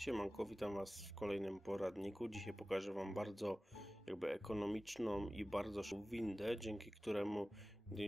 Siemanko, witam Was w kolejnym poradniku. Dzisiaj pokażę Wam bardzo jakby ekonomiczną i bardzo szybką windę, dzięki któremu,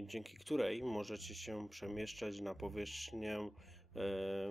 dzięki której możecie się przemieszczać na powierzchnię e,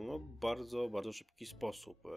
no, bardzo, bardzo szybki sposób. E,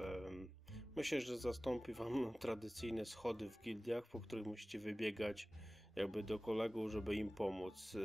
myślę, że zastąpi Wam tradycyjne schody w gildiach, po których musicie wybiegać jakby do kolegów, żeby im pomóc.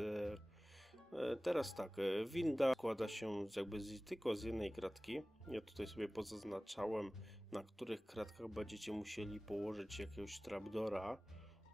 E, teraz tak, e, winda składa się jakby z, tylko z jednej kratki. Ja tutaj sobie pozaznaczałem, na których kratkach będziecie musieli położyć jakiegoś trapdora.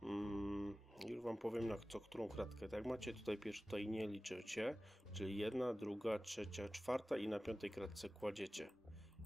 Mm, już Wam powiem na co którą kratkę. Tak macie tutaj pierwszy, tutaj nie liczycie, czyli jedna, druga, trzecia, czwarta i na piątej kratce kładziecie.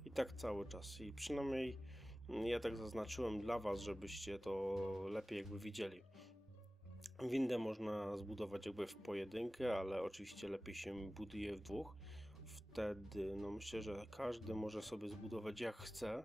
I tak cały czas. I przynajmniej ja tak zaznaczyłem dla Was, żebyście to lepiej jakby widzieli. Windę można zbudować jakby w pojedynkę, ale oczywiście lepiej się buduje w dwóch. Wtedy, no myślę, że każdy może sobie zbudować jak chce.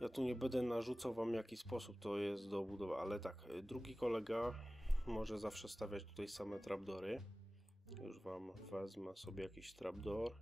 Ja tu nie będę narzucał wam jaki sposób to jest do budowy, ale tak, drugi kolega może zawsze stawiać tutaj same trapdory. Już wam wezmę sobie jakiś trapdor.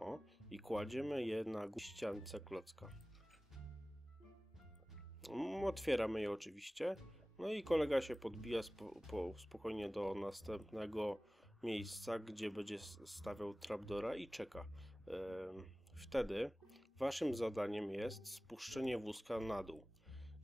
O, i kładziemy je na ściance klocka. Otwieramy je oczywiście. No i kolega się podbija spo, po, spokojnie do następnego miejsca, gdzie będzie stawiał trapdora i czeka. Wtedy waszym zadaniem jest spuszczenie wózka na dół.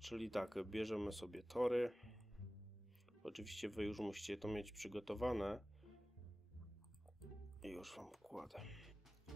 Czyli tak, bierzemy sobie tory. Oczywiście wy już musicie to mieć przygotowane. I już wam pokładę.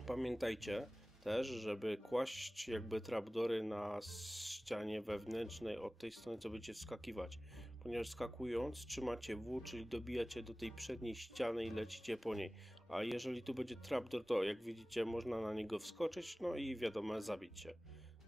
Pamiętajcie też, żeby kłaść jakby trapdory na ścianie wewnętrznej od tej strony, co będziecie wskakiwać. Ponieważ skakując trzymacie W, czyli dobijacie do tej przedniej ściany i lecicie po niej. A jeżeli tu będzie trapdoor, to jak widzicie można na niego wskoczyć, no i wiadomo, zabić się.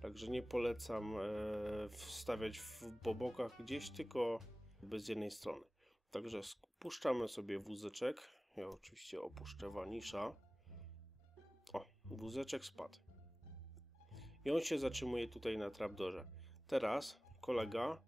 Także nie polecam e, wstawiać w, po bokach gdzieś, tylko bez jednej strony. Także spuszczamy sobie wózeczek. Ja oczywiście opuszczę wanisza. Wózeczek spadł. I on się zatrzymuje tutaj na trapdorze. Teraz kolega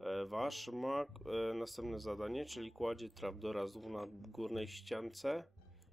e, wasz ma e, następne zadanie, czyli kładzie trapdora znów na górnej ściance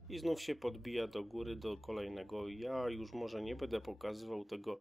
i znów się podbija do góry do kolejnego. Ja już może nie będę pokazywał tego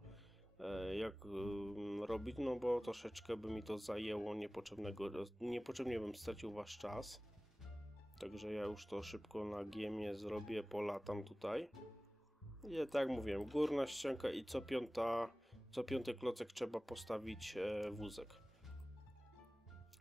e, jak robić, no bo troszeczkę by mi to zajęło niepotrzebnego, niepotrzebnie bym stracił wasz czas. Także ja już to szybko na giemie zrobię, polatam tutaj. I tak mówiłem, górna ścianka i co piąta, co piąty klocek trzeba postawić e, wózek.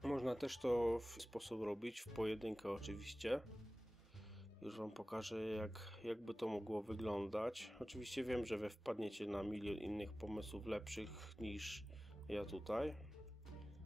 Można też to w sposób robić, w pojedynkę oczywiście. Już Wam pokażę jak, jakby to mogło wyglądać. Oczywiście wiem, że Wy wpadniecie na milion innych pomysłów lepszych niż ja tutaj.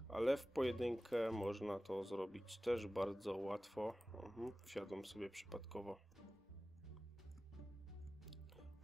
Ale w pojedynkę można to zrobić też bardzo łatwo. Mhm, sobie przypadkowo.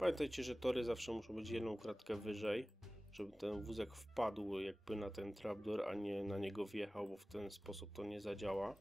Pamiętajcie, że tory zawsze muszą być jedną kratkę wyżej, żeby ten wózek wpadł jakby na ten trapdoor, a nie na niego wjechał, bo w ten sposób to nie zadziała.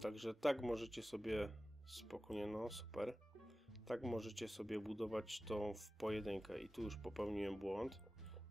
Także tak możecie sobie spokojnie, no super. Tak możecie sobie budować tą w pojedynkę. I tu już popełniłem błąd,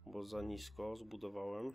bo za nisko zbudowałem.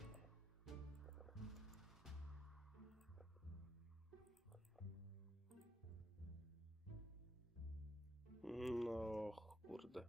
No, kurde.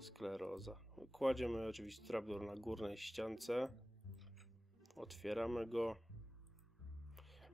Skleroza. Kładziemy oczywiście trapdoor na górnej ściance. Otwieramy go.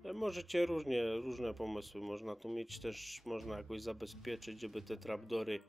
E, możecie różnie, różne pomysły można tu mieć też, można jakoś zabezpieczyć, żeby te trapdory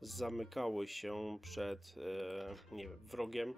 zamykały się przed, e, nie wiem, wrogiem.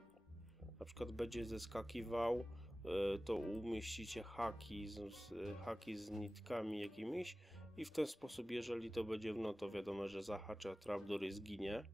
Na przykład będzie zeskakiwał, e, to umieścicie haki z, haki z nitkami jakimiś i w ten sposób, jeżeli to będzie no to wiadomo, że zahacza trapdoor i zginie.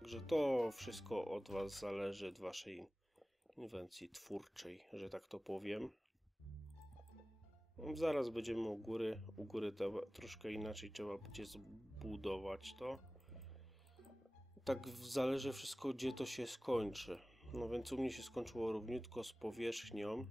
Także to wszystko od Was zależy, od Waszej inwencji twórczej, że tak to powiem. Zaraz będziemy u góry. U góry troszkę inaczej trzeba będzie zbudować to. Tak zależy wszystko, gdzie to się skończy. No więc u mnie się skończyło równiutko z powierzchnią.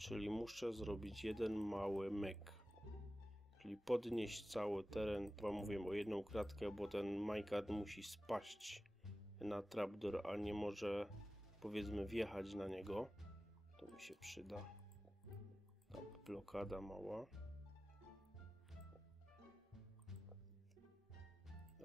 Czyli muszę zrobić jeden mały myk. Czyli podnieść cały teren, wam mówię o jedną kratkę, bo ten minecart musi spaść na trapdoor, a nie może powiedzmy wjechać na niego. To mi się przyda. Tam blokada mała.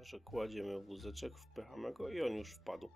Że kładziemy wózeczek, wpychamy go i on już wpadł.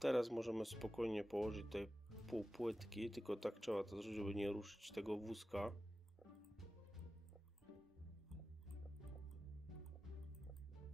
Teraz możemy spokojnie położyć te pół płytki, tylko tak trzeba to zrobić, żeby nie ruszyć tego wózka.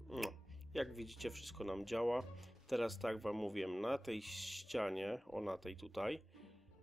No, jak widzicie, wszystko nam działa. Teraz tak wam mówiłem, na tej ścianie, o na tej tutaj,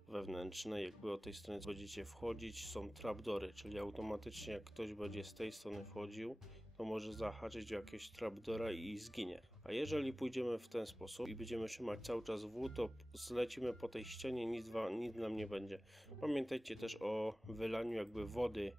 wewnętrznej, jakby o tej stronie będziecie wchodzić, są trapdory, czyli automatycznie jak ktoś będzie z tej strony wchodził, to może zahaczyć o jakiegoś trapdora i zginie. A jeżeli pójdziemy w ten sposób i będziemy trzymać cały czas W, to zlecimy po tej ścianie, nic, wa- nic nam nie będzie. Pamiętajcie też o wylaniu jakby wody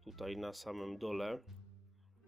tutaj na samym dole,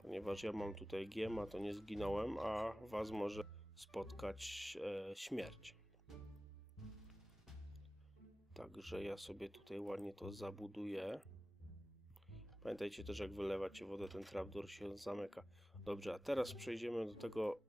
ponieważ ja mam tutaj GMA, to nie zginąłem, a was może spotkać e, śmierć. Także ja sobie tutaj ładnie to zabuduję. Pamiętajcie też, jak wylewacie wodę, ten trapdoor się zamyka. Dobrze, a teraz przejdziemy do tego,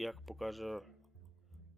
jak pokażę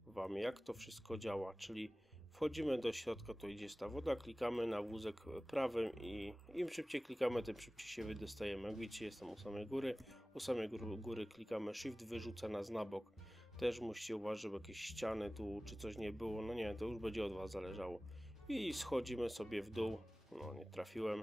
Wam, jak to wszystko działa. Czyli wchodzimy do środka, to idzie ta woda, klikamy na wózek prawym i im szybciej klikamy, tym szybciej się wydostajemy. Jak widzicie, jestem u samej góry. U samej góry, góry klikamy Shift, wyrzuca nas na bok. Też musicie uważać, żeby jakieś ściany tu czy coś nie było. No nie, to już będzie od Was zależało. I schodzimy sobie w dół. No, nie trafiłem.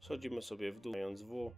Schodzimy sobie w dół, mając W.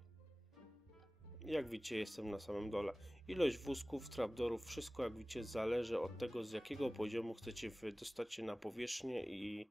Jak widzicie, jestem na samym dole. Ilość wózków, trapdorów, wszystko jak widzicie zależy od tego, z jakiego poziomu chcecie wydostać się na powierzchnię i,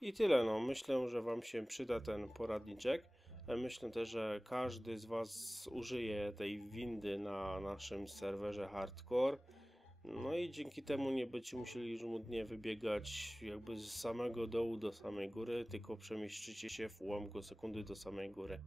i tyle. No, myślę, że Wam się przyda ten poradniczek. E, Myślę też, że każdy z Was użyje tej windy na naszym serwerze hardcore. No i dzięki temu nie będziecie musieli żmudnie wybiegać jakby z samego dołu do samej góry, tylko przemieszczycie się w ułamku sekundy do samej góry.